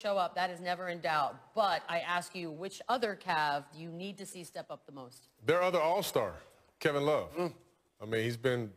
show up. That is never in doubt. But I ask you, which other Cav do you need to see step up the most? Their other all-star, Kevin Love. Mm. I mean, he's been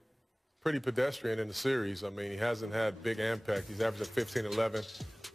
pretty pedestrian in the series. I mean, he hasn't had big impact. He's averaging 15, 11.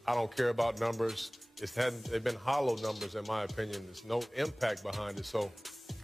I don't care about numbers. It's hadn't, they've been hollow numbers, in my opinion. There's no impact behind it. So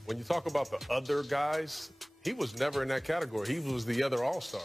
when you talk about the other guys, he was never in that category. He was the other all-star.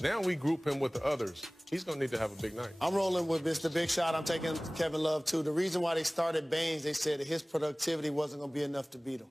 Now we group him with the others. He's going to need to have a big night. I'm rolling with Mr. Big Shot. I'm taking Kevin Love, too. The reason why they started Baynes, they said that his productivity wasn't going to be enough to beat him.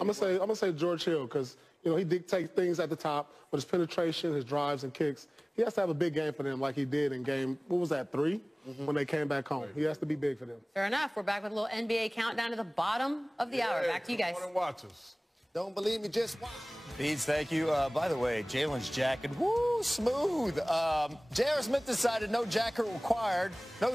I'm gonna say I'm gonna say George Hill because you know he dictates things at the top with his penetration, his drives and kicks. He has to have a big game for them like he did in game what was that 3 mm-hmm. when they came back home. He has to be big for them. Fair enough. We're back with a little NBA countdown to the bottom of the yeah, hour. Back to you guys. Watch us. Don't believe me, just watch. Beats, thank you. Uh, by the way, Jalen's jacket, woo, smooth. Um, J.R. Smith decided no jacket required, no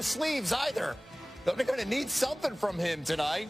sleeves either. They're going to need something from him tonight.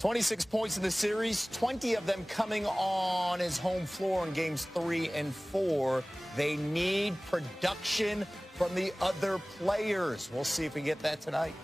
26 points in the series, 20 of them coming on his home floor in games three and four. They need production from the other players. We'll see if we get that tonight.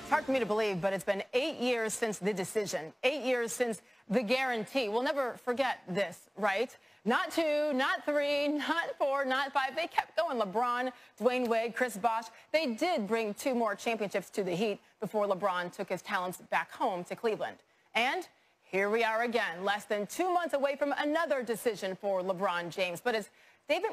It's hard for me to believe, but it's been eight years since the decision, eight years since the guarantee. We'll never forget this, right? Not two, not three, not four, not five. They kept going. LeBron, Dwyane Wade, Chris Bosh. They did bring two more championships to the Heat before LeBron took his talents back home to Cleveland. And here we are again, less than two months away from another decision for LeBron James. But as David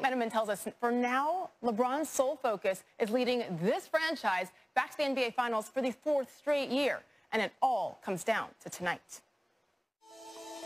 McMenamin tells us, for now, LeBron's sole focus is leading this franchise back to the NBA Finals for the fourth straight year. And it all comes down to tonight.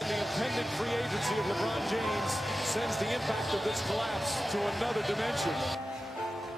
The impending free agency of LeBron James sends the impact of this collapse to another dimension.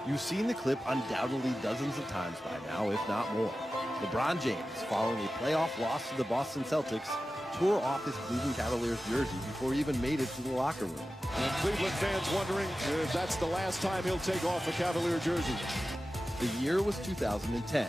You've seen the clip undoubtedly dozens of times by now, if not more. LeBron James, following a playoff loss to the Boston Celtics, tore off his Cleveland Cavaliers jersey before he even made it to the locker room. And Cleveland fans wondering if that's the last time he'll take off a Cavalier jersey. The year was 2010,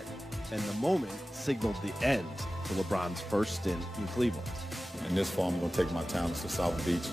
and the moment signaled the end to LeBron's first stint in Cleveland. And this fall, I'm going to take my talents to South Beach.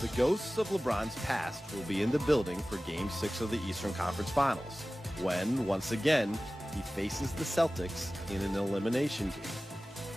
The ghosts of LeBron's past will be in the building for Game 6 of the Eastern Conference Finals, when, once again, he faces the Celtics in an elimination game.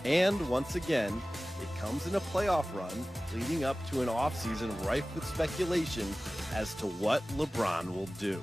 And once again, it comes in a playoff run leading up to an offseason rife with speculation as to what LeBron will do.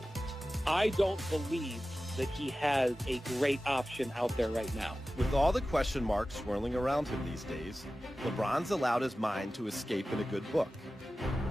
I don't believe that he has a great option out there right now. With all the question marks swirling around him these days, LeBron's allowed his mind to escape in a good book.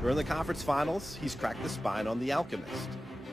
During the conference finals, he's cracked the spine on The Alchemist,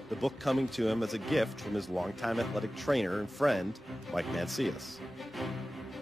the book coming to him as a gift from his longtime athletic trainer and friend, Mike Mancias.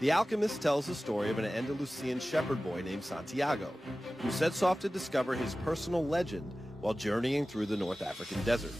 The Alchemist tells the story of an Andalusian shepherd boy named Santiago, who sets off to discover his personal legend while journeying through the North African desert.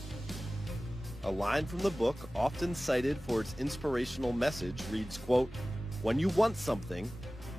A line from the book, often cited for its inspirational message, reads, quote, When you want something,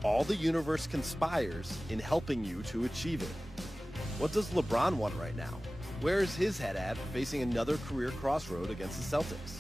all the universe conspires in helping you to achieve it. What does LeBron want right now? Where is his head at facing another career crossroad against the Celtics?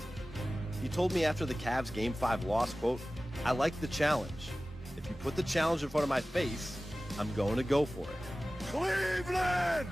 He told me after the Cavs Game 5 loss, quote, I like the challenge. If you put the challenge in front of my face, I'm going to go for it. Cleveland!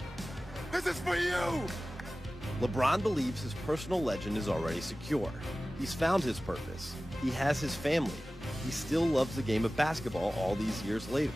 This is for you! LeBron believes his personal legend is already secure. He's found his purpose. He has his family. He still loves the game of basketball all these years later.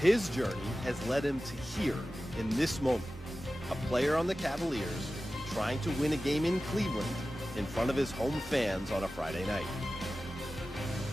His journey has led him to here, in this moment, a player on the Cavaliers trying to win a game in Cleveland in front of his home fans on a Friday night.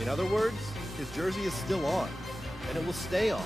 In other words, his jersey is still on, and it will stay on,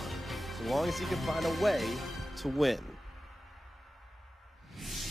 so long as he can find a way to win.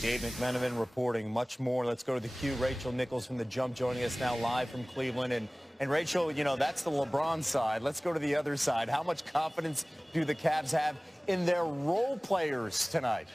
Dave McMenamin reporting much more. Let's go to the Q. Rachel Nichols from The Jump joining us now live from Cleveland. And, and Rachel, you know, that's the LeBron side. Let's go to the other side. How much confidence do the Cavs have in their role players tonight?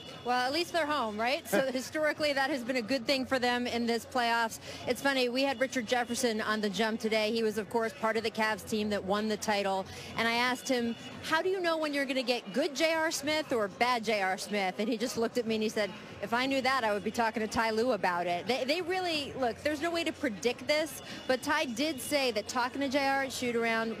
Well, at least they're home, right? So historically, that has been a good thing for them in this playoffs. It's funny, we had Richard Jefferson on the jump today. He was, of course, part of the Cavs team that won the title. And I asked him, how do you know when you're going to get good J.R. Smith or bad J.R. Smith? And he just looked at me and he said, If I knew that, I would be talking to Ty Lue about it. They, they really, look, there's no way to predict this, but Ty did say that talking to JR at shoot around,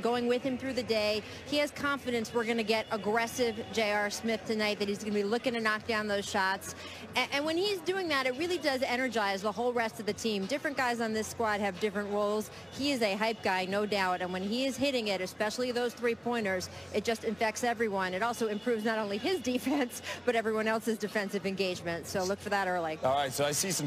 going with him through the day, he has confidence we're going to get aggressive J.R. Smith tonight, that he's going to be looking to knock down those shots. And, and when he's doing that, it really does energize the whole rest of the team. Different guys on this squad have different roles. He is a hype guy, no doubt. And when he is hitting it, especially those three-pointers, it just infects everyone. It also improves not only his defense, but everyone else's defensive engagement. So look for that early. All right, so I see some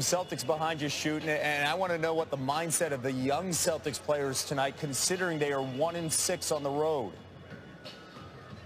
Celtics behind you shooting and I want to know what the mindset of the young Celtics players tonight, considering they are one in six on the road.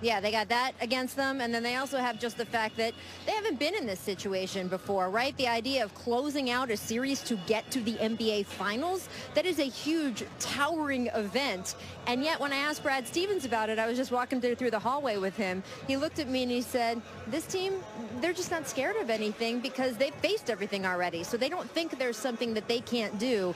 Yeah, they got that against them, and then they also have just the fact that they haven't been in this situation before, right? The idea of closing out a series to get to the NBA Finals, that is a huge, towering event. And yet, when I asked Brad Stevens about it, I was just walking through, the hallway with him. He looked at me and he said, this team, they're just not scared of anything because they've faced everything already. So they don't think there's something that they can't do.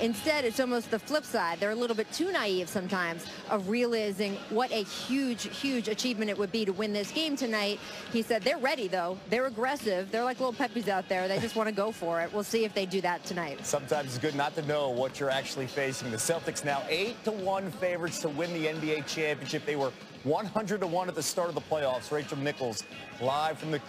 Instead, it's almost the flip side. They're a little bit too naive sometimes of realizing what a huge, huge achievement it would be to win this game tonight. He said they're ready, though. They're aggressive. They're like little peppies out there. They just want to go for it. We'll see if they do that tonight. Sometimes it's good not to know what you're actually facing. The Celtics now 8 to one favorites to win the NBA championship. They were 100 to 1 at the start of the playoffs. Rachel Nichols live from the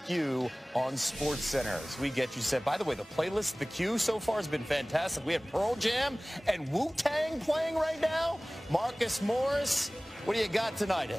Q on Sports Center. As we get you set. By the way, the playlist, the Q so far has been fantastic. We had Pearl Jam and Wu-Tang playing right now. Marcus Morris, what do you got tonight?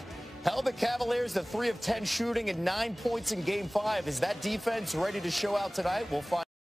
Held the Cavaliers to 3 of 10 shooting and 9 points in game 5. Is that defense ready to show out tonight? We'll find